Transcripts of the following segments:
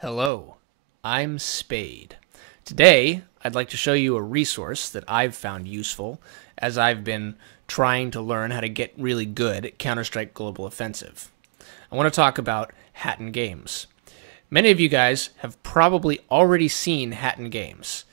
Hello, I'm Spade. Today, I'd like to show you a resource that I've found useful as I've been trying to learn how to get really good at Counter-Strike Global Offensive. I want to talk about Hatton Games. Many of you guys have probably already seen Hatton Games.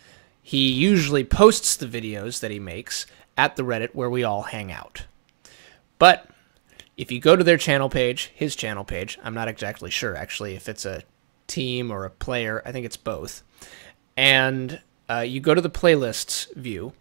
He usually posts the videos that he makes at the Reddit where we all hang out. But if you go to their channel page, his channel page, I'm not exactly sure actually if it's a team or a player, I think it's both, and uh, you go to the playlists view,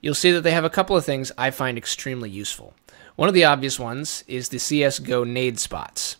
you'll see that they have a couple of things I find extremely useful. One of the obvious ones is the CSGO nade spots.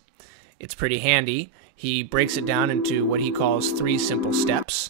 It's pretty handy. He breaks it down into what he calls three simple steps,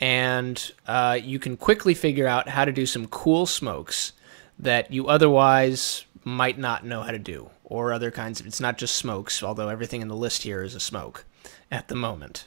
and uh, you can quickly figure out how to do some cool smokes that you otherwise might not know how to do, or other kinds of. It's not just smokes, although everything in the list here is a smoke at the moment.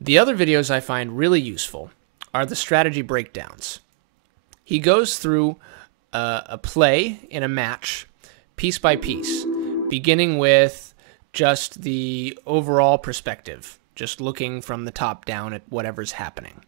The other videos I find really useful are the strategy breakdowns. He goes through uh, a play in a match piece by piece, beginning with just the overall perspective, just looking from the top down at whatever's happening.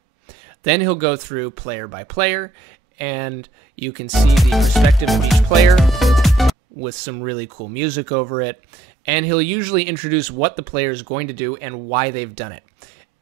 Then he'll go through player by player, and you can see the perspective of each player with some really cool music over it. And he'll usually introduce what the player is going to do and why they've done it.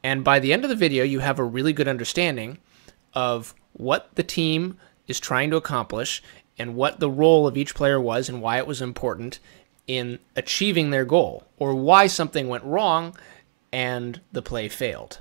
And by the end of the video, you have a really good understanding of what the team is trying to accomplish and what the role of each player was and why it was important in achieving their goal or why something went wrong and the play failed.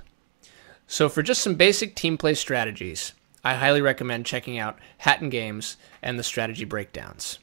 So, for just some basic team play strategies, I highly recommend checking out Hatton Games and the strategy breakdowns.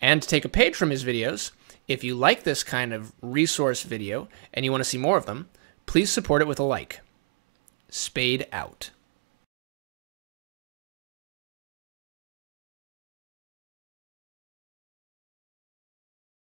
And to take a page from his videos, if you like this kind of resource video and you want to see more of them, please support it with a like. Spade out.